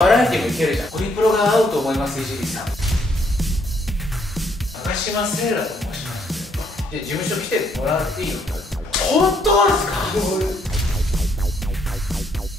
バラエティもいけるじゃん。ホリプロが合うと思います伊集院さん。長島セイラと申しますじゃあ事務所来てもらっていいの本当です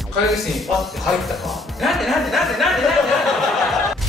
か？会議室にパッて入ったか。なんでなんでなんでなんでなんでなんで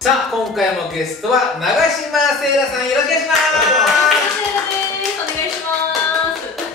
さあ今回もゲストは長島セイラさん。よろしくお願いします。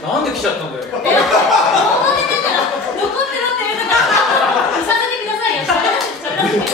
なんで来ちゃったんだよ。残ってるって言うから、させてください。よ。喋らせて、喋らせて。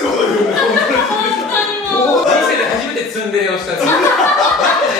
本当にもう。人生で初めてツンデレをしたなってない。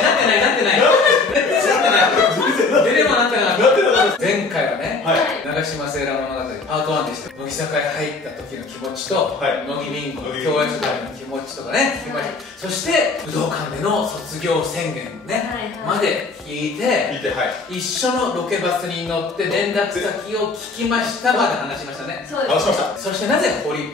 なってない。なってない。なってない。デレもなってなかった前回はね、はい。長島セーラー物語パート1でした乃木坂へ入った時の気持ちと、はい。乃木凛子の共演した時の気持ちとかね、聞きましたそして武道館での卒業宣言ね、はいはい。まで聞いて聞いてはい。一緒のロケバスに乗って連絡先を聞きましたまで話しましたね。そうです。話しました。そしてなぜホリ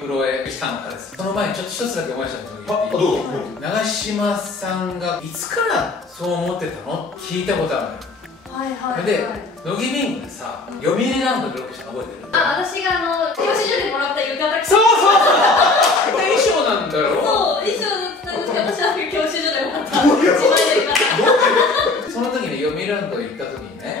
プロへしたのかです。その前にちょっと一つだけ思い出したのあどうぞ。長嶋さんがいつからそう思ってたの？聞いたことあるのよ。はいはいではい。乃木リングでさ読売ランドでロケしたの覚えてる？あ、私があの、教師所でもらった浴衣着て。そうそうそう。で衣装なんだろそう、衣装だったんですけど、私は教師所でもらった。自前の浴衣。その時に読売ランド行った時にね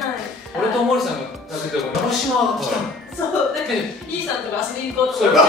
はい。俺と森さんがだけど長嶋が来たのそう、で、でイーさんとか遊びに行こうとそう思って。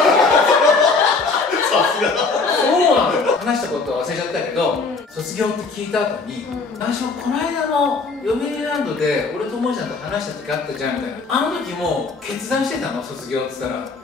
さすがそうなの話したことは忘れちゃったけど、うん卒業って聞いた後に、うん長嶋この間も読売ランドで俺と森さんと話した時あったじゃんみたいなあの時も決断してたの卒業って言ったら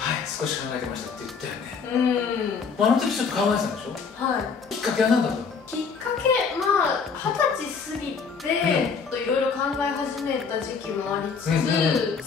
はい少し考えてましたって言ったよねうん。あの時ちょっと考えてたでしょ？はい。きっかけは何だったの？きっかけまあ二十歳過ぎいろいろ考え始めた時期もありつつ、うんうん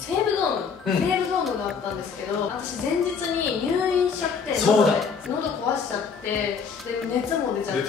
西武ドーム、うん。西武ドームがあったんですけど私前日に入院しちゃってそうだ。喉壊しちゃってで熱も出ちゃって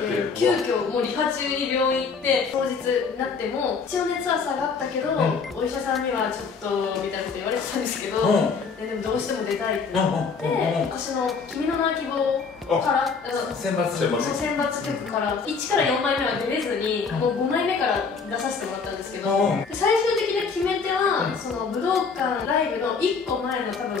急遽もうリハ中に病院行って当日になっても一応熱は下がったけど、うお医者さんにはちょっとみたいなこと言われてたんですけど、うん。ででもどうしても出たいってなって、私の「君の名は希望」からあの選抜。選抜曲から1から4枚目は出れずに、うん。もう5枚目から出させてもらったんですけど、うん。で最終的な決め手は、うん。その武道館ライブの1個前の多分アンダ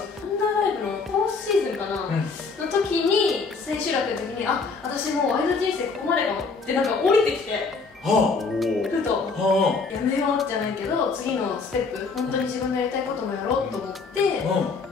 ーライブのフォースシーズンかな、うん。の時に千秋楽の時にあ私もうワイド人生ここまでかもってなんか降りてきてはおおふとあ。はやめようじゃないけど次のステップ本当に自分のやりたいこともやろうと思って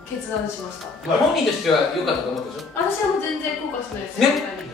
決断しました。はい本人としては良かったと思ったでしょ？私はもう全然後悔してないです。ね？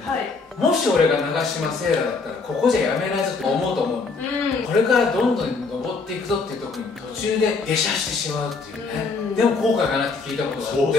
はい。もし俺が長嶋セイラだったらここじゃやめないぞって思うと思うのうん。これからどんどん登っていくぞっていう時に途中で下車してしまうっていうね、うん。でも後悔がないって聞いたことがあって。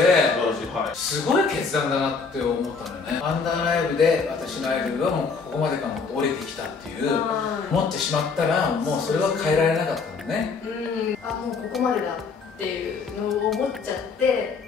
はい。すごい決断だなって思ったのよね。アンダーライブで私のアイドルはもうここまでかもって降りてきたっていうは思ってしまったらもうそれは変えられなかったんだね。うん。あもうここまでだっていうのを思っちゃって。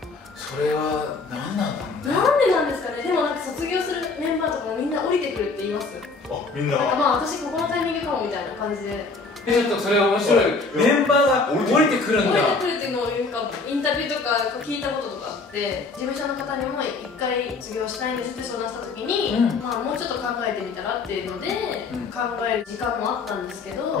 それは何なんだろうね。なんでなんですかね。でもなんか卒業するメンバーとかもみんな降りてくるって言います。あみんな。なんかまあ私ここのタイミングかもみたいな感じででちょっとそれは面白い。メンバーが降りてくる。ん降だりてくるっていうのをかインタビューとか聞いたこととかあって事務所の方にも一回卒業したいんですって相談した時に、うん。まあもうちょっと考えてみたらっていうので、うん。考える時間もあったんですけど、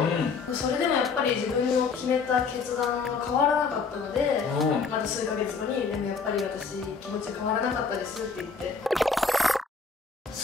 うん。それでもやっぱり自分の決めた決断は変わらなかったので、うん。また数ヶ月後にでもやっぱり私気持ち変わらなかったですって言って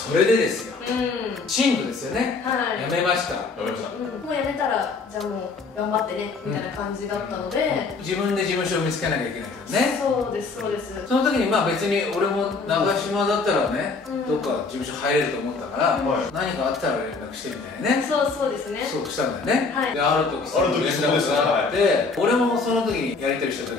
それでですよ。うん。進路ですよね。はい。やめました。わかりました。うん、もうやめたらじゃあもう頑張ってねみたいな感じだったので、自分で事務所を見つけなきゃいけないからね。そうですそうです。その時にまあ別に俺も長島だったらね、うん。どっか事務所入れると思ったから、何かあったら連絡してみたいなね。そうそうですね。そうしたんだよね、はい。である時そ連絡があって、俺もその時にやり取りした時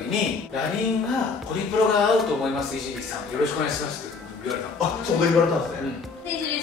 に LINE がホリプロが合うと思います石井さん。よろしくお願いしますって言われたの。あそんな言われたんですね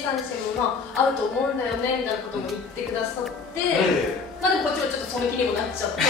さん自身もまあ合うと思うんだよねみたいなことも言ってくださって、えまあでもこっちもちょっとその気にもなっちゃって。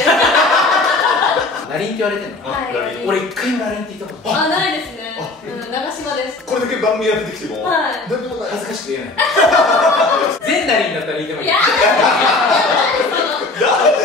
LINE って言われてんの？あはい俺一回も LINE って言ったことない。あないですね。あうん長島です。えこれだけ番組やってきてもはい。何でもない。恥ずかしくて言えない。全 LINE だったら言ってもいい。いやそ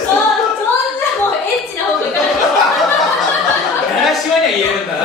そんなもうエッチな方がいかない長島には言えるんだな。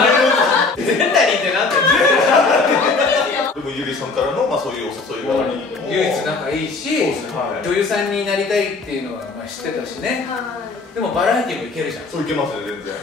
全 LINE ってなんだよ でもゆりさんからのまあそういうお誘いがあり。も唯一仲いいし、はい。女優さんになりたいっていうのはまあ知ってたしね。はでもバラエティーもいけるじゃん。そういけますね全然。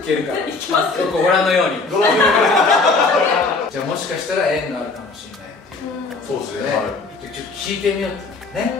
いけるから。いけますよ。くご覧のように。じゃあもしかしたら縁があるかもしれないっていう。いうんそうですね。ねはでちょっと聞いてみようってね。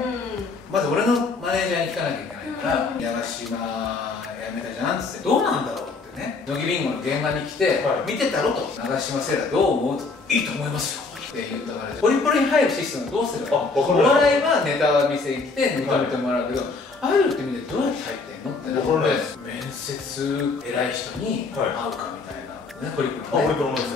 まず俺のマネージャーに聞かなきゃいけないから「長島辞めたじゃん」っつって「どうなんだろう?」ってね。乃木ビンゴの現場に来てはい「見てたろ?」と「長島セイラどう思う?」と「いいと思いますよ」って言ったからポリポリに入るシステムどうすればあわかお笑いはネタ見せに来て認めてもらうけど、アイドルってみんなどうやって入ってんの？ってなって面接偉い人に会うはいかみたいな、ね、ポリポあリのね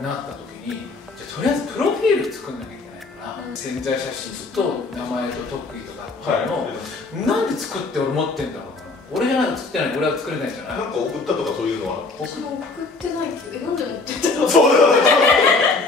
なった時にじゃあとりあえずプロフィール作んなきゃいけないから、潜在写真と名前と特技とかはいの、なんで作って俺持ってんだろうな俺じゃないと作ってない俺は作れないじゃない。なんか送ったとかそういうのは？私も送ってないけどえなんで持ってったの？そうだいつ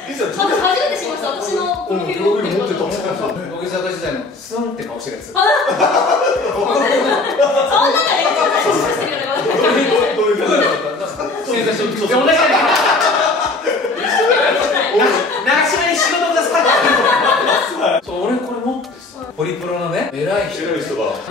私初めて知りました私のプロフィール持ってた方持って乃木坂時代のスンって顔してるやつそんなのエクササイズしてるよ。ういうどういうこと潜在写真同じじゃない長島に仕事くださいそう俺これ持ってさホリプロのね偉い。人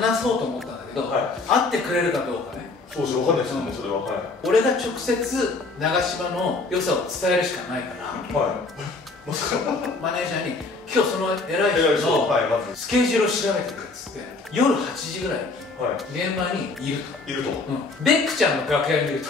話そうと思ったんだけど、は会ってくれるかどうかねそうですわかんないですねそれは。はい。俺が直接長島の良さを伝えるしかないからはい。まさかマネージャーに今日その偉い人人のスケジュールを調べてくれっつって夜8時ぐらいはに現場にいると、いいると。うん、ベックちゃんの楽屋にいると。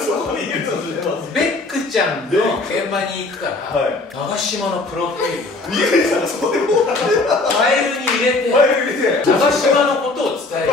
そこにいるとベックちゃんの現場に行くから、はい。長島のプロフィールファイルに入れて、前入れて。長島のことを伝える。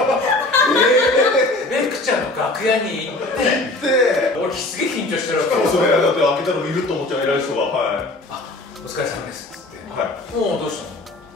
ベックちゃんの楽屋に行ってで俺すげえ緊張してるわけ。そうそれだって開けたらいると思っちゃう偉い人がは。い。あお疲れ様ですっつって。はもうどうしたの？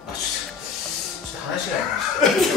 あちょっとちょっと話がありまし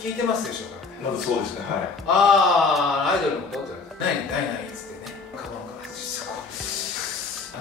た 聞いてますでしょうかいまずそうですねはい。ああアイドルのことって言われて何何何っつって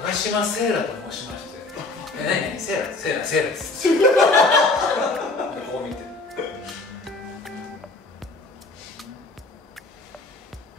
う長島セイラと申しまして。え何？何セイラセイラセイラです。で こう見て。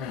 うん。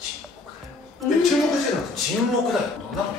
沈黙だよ。え注目してたんですか？沈黙だよ。どんなのあ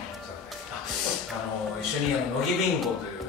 あの一緒にあの乃木ビンゴという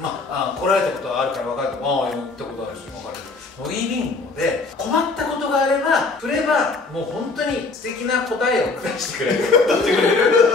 まああ来られたことはあるから分かると。ああ行ったことあるし分かる。乃木ビンゴで困ったことがあれば振ればもう本当に素敵な答えを下してくれる。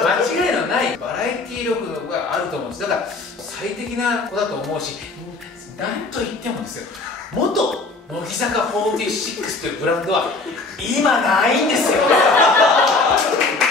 間違いのない。バラエティ力があると思うんです。だから最適な子だと思うし何と言ってもですよ。元乃木坂46というブランドは今ないんですよ。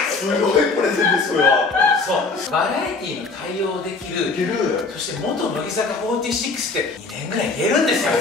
すごいプレゼンですそれはそう。バラエティーに対応できるそして元乃木坂46って2年ぐらい言えるんですよ。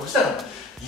そしたら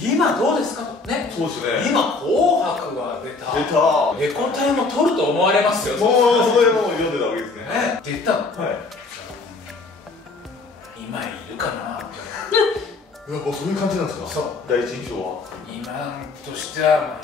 今どうですか？とね。そうですね。今「紅白」が出た。出た。もうレコ大も取ると思われますよ。それもう読んでたわけですね。ね。って言ったのはい今いるかな。ってうわもうそういう感じなんですか？そう。第一印象は？今としては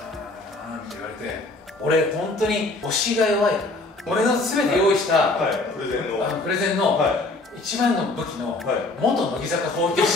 まあって言われて俺本当に推しが弱いから。俺の全て用意した、はい。プレゼンの。あのプレゼンの、は一番の武器の、はい。元乃木坂46い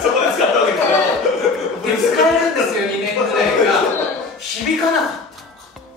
そこで使ったわけですで使えるんですよ2年ぐらい。が響かなかった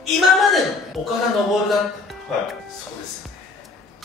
今までのね岡田昇だったはい。そうですよね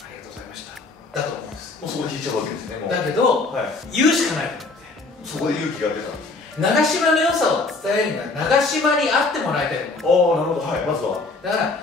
ありがとうござい。ましただと思うんですもうそこで引い。ちゃうわけですねだけどはい。言うしかない。と思ってそこで勇気が出た長島の良さを伝えるには長島に会ってもらい。たい。ああなるほどはい。まずはだから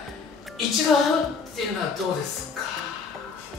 一度会うってい。うのはどうですか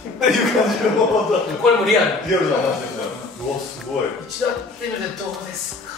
っていう感じのものだこれもリアル。リアルな話ですねうわすごい。一度会ってみるのはどうですか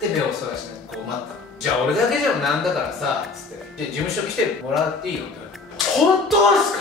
ね。で目をそらしてこう待った。じゃあ俺だけじゃなんだからさつって。で事務所来てもらっていいよって言われて。本当ですか？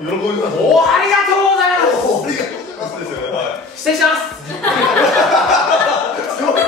喜びますおありがとうございます。おありがとうございます。ですよねはい失礼しますすごいテ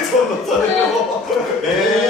ンションの差でもえ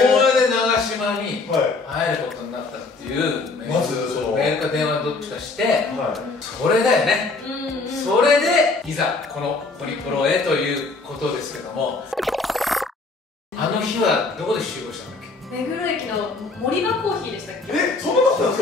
これで長島にえはい会えることになったっていうメールまずそのメールか電話どっちかしてはそれだよね。うんうん。それでいざこのホリプロへということですけどもあの日はどこで集合したんだっけ？目黒駅の森場コーヒーでしたっけ？いえそんなことなん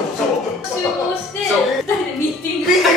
ですか集合してそう。二人でミーティング。森場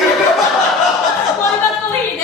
コーヒーで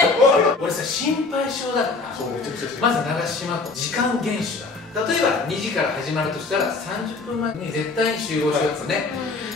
俺さ心配性だからそうめちゃくちゃまず長島と時間厳守だ例えば2時から始まるとしたら30分前に絶対に集合しようとね。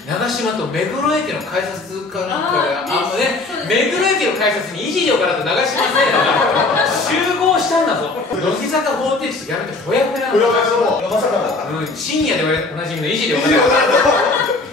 長島と目黒駅の改札かなんかであのね目黒駅の改札にいじり岡田と長島聖羅が集合したんだぞ。乃木坂46やめてほやほやこれはの。まさかだうん深夜でおなじみのいじり岡田が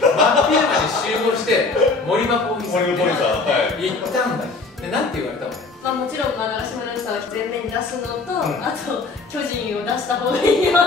真っ昼間で集合して森場ポリス森のポリさんはい。行ったんだ。でなんて言われたの？まあ、もちろん、まあ、長島亮さんは前面に出すのと、ん。あと巨人を出した方がいいよ。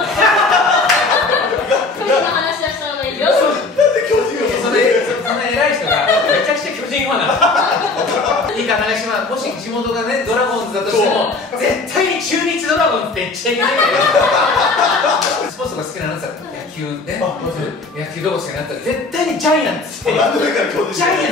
巨人の話はした方がいいよ。なんで巨人をその偉い人がめちゃくちゃ巨人ファンなの。いいか長島もし地元がねドラゴンズだとしても絶対に中日ドラゴンズって言っちゃいけないからスポーツが好きなあなた。野球ね。あマジ野球どこ好きになった。ら絶対にジャイアンツって。ジャイ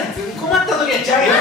アンツ。困った時はジャイア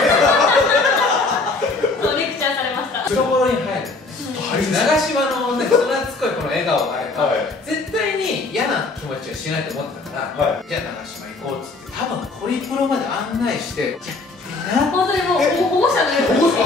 顔があれば、はい。絶対に嫌な気持ちはしないと思ってたから、はい。じゃあ長島行こうっつって多分ホリプロまで案内してじゃあいいな本当にもう保護者のように。保護者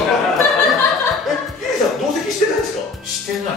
え？ヒデさん同席してないんですか？してない。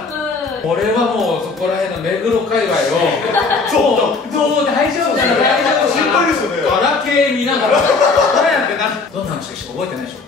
うん。俺はもうそこら辺の目黒界隈を そうどう大丈夫かな大丈夫かな心配ですよね。ガラケー見ながら。どんな話かしか覚えてないでしょ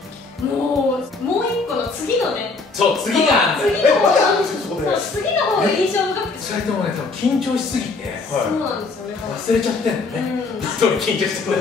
もうもう一個の次のね。そう次があんだよ次の方が 次の方が印象深くて。2人ともね多分緊張しすぎてはいそうなんですよね忘れちゃってんだよね、うん。一人緊張してる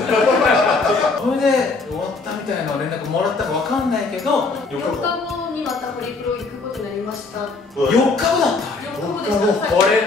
それで終わったみたいな連絡もらったかわかんないけど4日後にまたホリプロ行くことになりました。4日後だった？あれ4日後。でしたこれ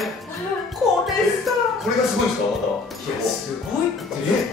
これさこれがすごいんですかまたいやすごいって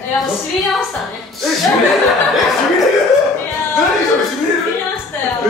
えいやもうしびれましたねえしびれる何それしびれる？しびれましたよ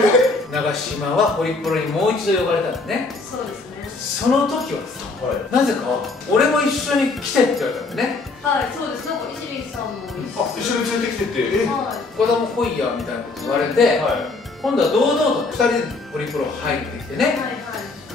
長島はホリプロにもう一度呼ばれたんだね。そうですね。その時はさはい。なぜか俺も一緒に来てって言われたんだね。はいそうです。なんかいじりさんも一緒あ一緒に連れてきてって。えは子供来いやみたいなこと言われて、は今度は堂々と2人でホリプロ入ってきてね、いはいはい。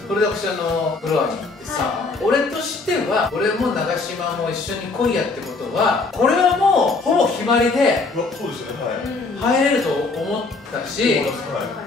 プロダクションのフロアに行ってさ、はい。俺としては俺も長島も一緒に来いやってことはこれはもうほぼ決まりでそうですよね。はい。うん。入れると思ったしはい。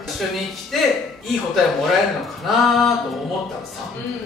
一緒に来ていい答えをもらえるのかなと思ったらさうんうん。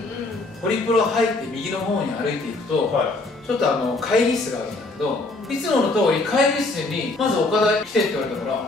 ホリプロ入って右の方に歩いていくとはちょっとあの会議室があるんだけどいつもの通り会議室にまず岡田来てって言われたからあ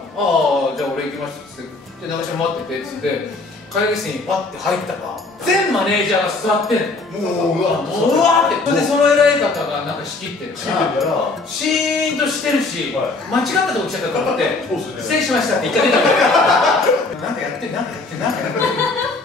あじゃあ俺行きましたっつってじゃあ待っててっつって会議室にパッて入ったら全マネージャーが座ってんの。いもううわもううわーって。それでその偉い方がなんか仕切ってる仕から切ってたらシーンとしてるし、は間違ったとこ来ちゃったと思ってそうですね。失礼しましたって言っちゃってたから。なんかやってるなんかやってる。なんかやってる。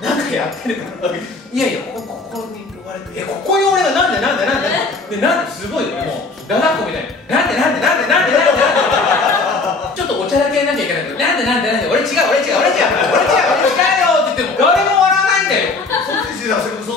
なんかやってるからいやいやここここに呼ばれて。えここに俺がなんでなんでなんでで。なんですごいよ。もうだだっこみたいになんでなんでなんでなんでなんでなんでちょっとおちゃらけなきゃいけないけど。なんでなんでなんで。俺違う俺違う俺違う俺違う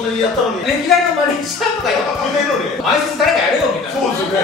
んなにやったのに。歴代のマネージャーとか言って危ないのにあいつ誰か。やれよみたいなそうですよね。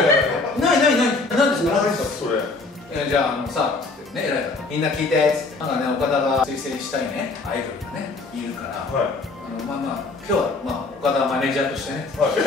ないないない。なんですか何ですか？それ。いやじゃああのさつってね偉いから。みんな聞いてっつ。ってなんかね岡田が推薦したいね。アイドルがねいるから。はあのまあまあ今日はまあ岡田マネージャーとしてね。いはい。プ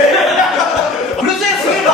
レゼンするの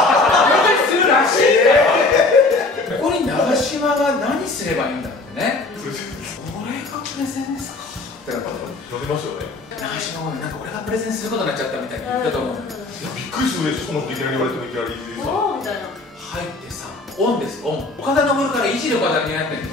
プレゼンするらしいんだよ。ここに長島が何すればいいんだってね。プレゼン。これがプレゼンですか。ってなったら乗りますよね長島もなんか俺がプレゼンすることになっちゃったみたいな言っと思ういやびっくりするでしょそのいきなり言われてもいきなりさおーみたいな入ってさオンですオン岡田登からいじる岡田になってる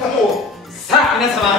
さあ皆様、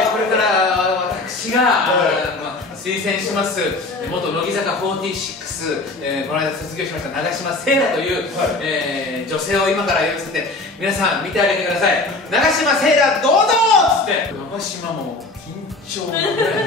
えーこれから私が、あーまあ推薦します元乃木坂46、えーこの間卒業しました長島聖羅という、はいえー女性を今から呼び捨てて皆さん見てあげてください長島聖羅どうぞっつって長島も緊張で、ね、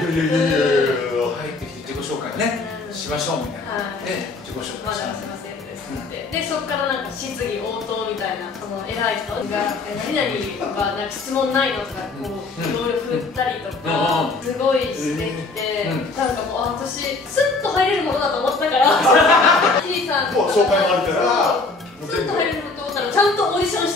うい。やい。やいやいやいや入ってきて自己紹介ねしましょうみたいな、はい。で自己紹まだ介しすいませんですって。でそっからなんか質疑応答みたいなその偉い人が「え何々はなんか質問ないの?」とかこううん。いろいろ振ったりとうかん。すごいしてきてうん。なんかもうあ私スッと入れるものだと思ったから。じいさんもう紹介もあるからスッと入れると思ったらちゃんとオーディションし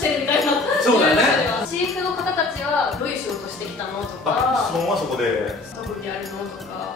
てるみたいなそうだよね。飼育の方たちはどういう仕事してきたのとあ質か問はそこで。特技あるのとか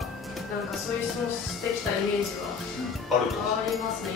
なんかそういう質問してきたイメージはあると。ありますね。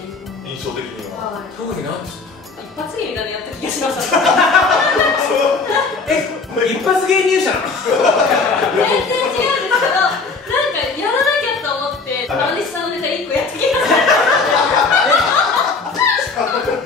印象的には。はい。特技なんですか一発芸みたいなのやった気がします。え一発芸入社なの？全然違う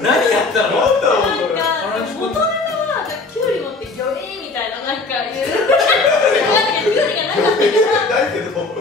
何やったの？なんだろうなんか大人はキュウリ持ってギョみ。たいななんか言うなんかキュウリがなかったから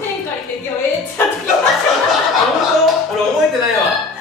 ペン借てギョってやってきました本当？俺覚えてないわ。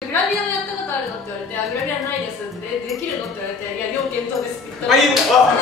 グラビアもやったことあるのって言われてあグラビアないですってでできるのって言われていや要検討ですって言ったらあいいあ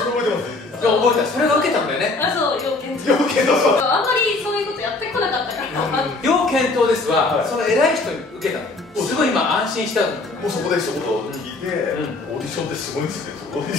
それ覚えてますじゃ覚えたそれが受けたんだよね。あそう要検討。要検討。あんまりそういうことやってこなかったから。要検討ですは、その偉い人に受けたの。すごい今安心したのもうそこで一言聞いて、うオーディションってすごいんですねそこで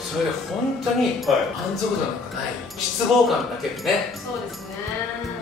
それで本当にはい。満足度なんかない。失望感だけでね。そうですね。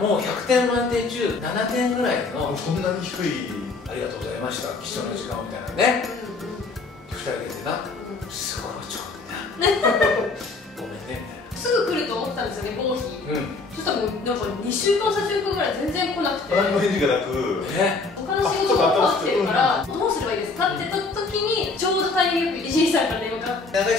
もう100点満点中7点ぐらいのそんなに低い。ありがとうございました。貴重な時間をみたいなね。うん2人でなうん。すごいちょっとな ごめんねすぐ来ると思ったんですよね合否みたいなうん。そしたらもうなんか2週間3週間ぐらい全然来なくて。何も返事がなくね他の仕事が終わってるからどうすればいいですかって言った時にちょうどタイミングよく石井さんから電話がか長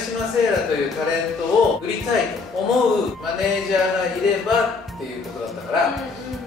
島セイラというタレントを売りたいと思うマネージャーがいればっていうことだったから、うんうん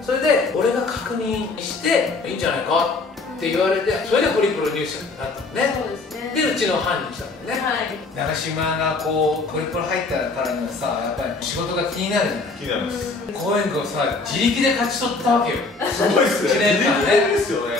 それで俺が確認していいんじゃないかって言われてそれでホリプロ入社になったのねそうですねでうちの班に来たんだよねはい長島がこうホリプロ入ったからにはさやっぱり仕事が気になるじゃない気になります公演君をさ自力で勝ち取ったわけよすごいっすね一年間ねギリギリですよね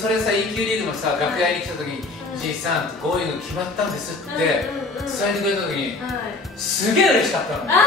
それさ EQ リーグもさ楽屋に来た時に「じいさんゴーイング決まったんです」って伝えてくれた時にはい。すげえ嬉しかったの。いやい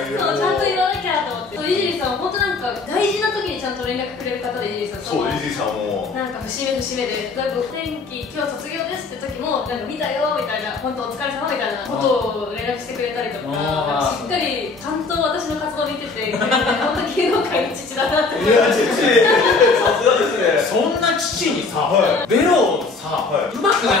やいやそうちゃんと言わなきゃと思って。そういじりさんは本当なんか大事な時にちゃんと連絡くれる方でいじりさんそうのイジーさんも。なんか節目節目で「だいぶ天気今日卒業です」って時も「なんか見たよ」みたいな「本当お疲れ様みたいなことを連絡してくれたりとかしっかりちゃんと私の活動見ててくれて本当芸能界の父だなって。いや父。さすがですね。そんな父にさ、はベロをさ、はい。うまくな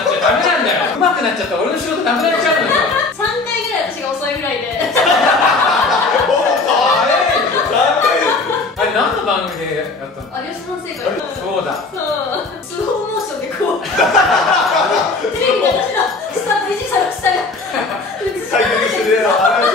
っちゃダメなんだよ。うまくなっちゃったら俺の仕事なくなっちゃうのよ。3回ぐらい私が遅いぐらいで。あれ何の番組でやったの？有吉そうだ。そう。スローモーションでこう。テレビで私の下の下が最適ですねあれ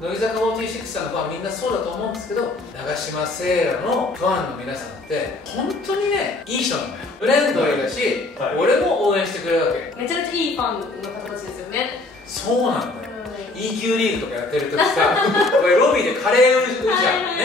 乃木坂46さんのファンみんなそうだと思うんですけど長島セイラのファンの皆さんって本当にねいい人なのよ。フレンドリーだし、はい。俺も応援してくれるわけめちゃめちゃいいファンの方たちですよね。そうなんだよ。うん。E 級リーグとかやってる時さ 俺ロビーでカレーを売るじゃん。はいはいね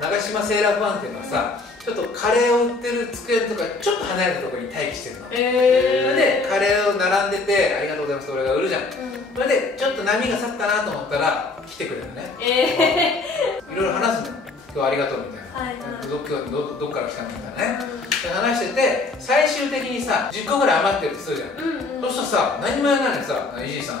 はいはい。長島セーラーファンっていうのはさちょっとカレーを売ってる机とかちょっと離れたところに待機してるの。それえでカレーを並んでてありがとうございます俺が売るじゃん。ーうん。それでちょっと波が去ったなと思ったら来てくれるね。え いろいろ話すのよ今日ありがとうみたいな、はい。はいど今日どどっから来たのみたいなね。ーで話してて最終的にさ10個ぐらい余ってるとするじゃん、うんうん。そうするとさ何もやらないのにさイジーさん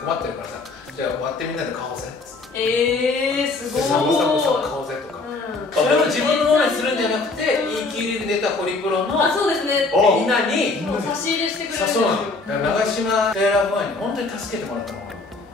困ってるからさじゃあ割ってみんなで買おうぜっつって。えー、すごい。でサボサボサボ買おうぜとか。うん。それを自分のものにするんじゃなくて E 級リーグで出たホリプロのあそうですね。あみんなにもう差し入れしてくれる。んですよ長島セーラーファンに本当に助けてもらったの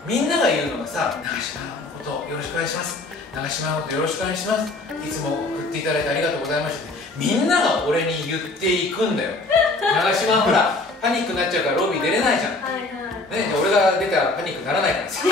みんなが言うのがさ長島のことよろしくお願いします長島のことよろしくお願いします。いつも振っていただいてありがとうございましたみんなが俺に言っていくんだよ。長島はほらパニックになっちゃうからロビー出れないじゃん。はいはい。ね、俺が出たらパニックにならないから。さ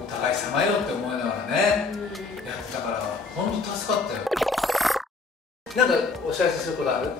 お互い様よって思いながらね。うんやってたから本当助かったよ。なんかお知らせすることある？はい、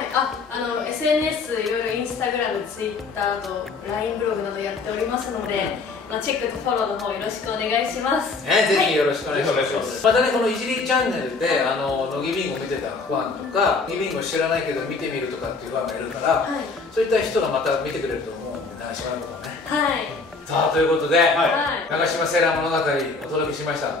あ、あの SNS いろいろインスタグラム、ツイッターと LINE ブログなどやっておりますので、まあチェックとフォローの方よろしくお願いします。ね、ぜひよろしくお願いします,、はい。ますまたねこのいじりチャンネルであの乃木ビンゴ見てたファンとか乃木ビンゴ知らないけど見てみるとかっていうファンがいるから、はい、そういった人がまた見てくれると思うんで長島のことね。はい、さあということで、はい。はい。長島セーラー物語お届けしました。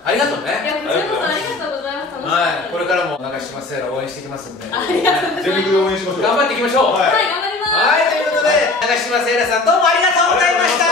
ありがとういや、ねこちらこそありがとうございます。はい、これからも長島セーラー応援していきますんでありがとうございます。全力で応援しましょう。頑張っていきましょうはい。はい、頑張ります。はい、ということで、長島セイラさんどうもありがとうございました。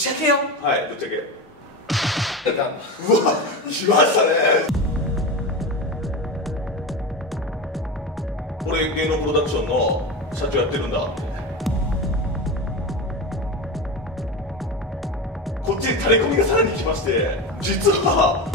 ちゃけよ。はいぶっちゃけうわ来ましたね俺芸能プロダクションの社長やってるんだこっちにタレコミがさらに来まして実は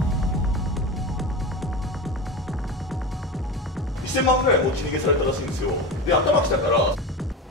1000万ぐらい持ち逃げされたらしいんですよで頭きたから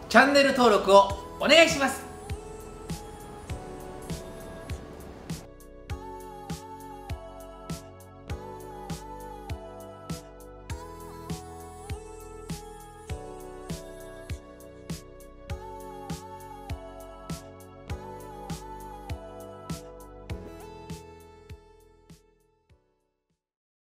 チャンネル登録をお願いします。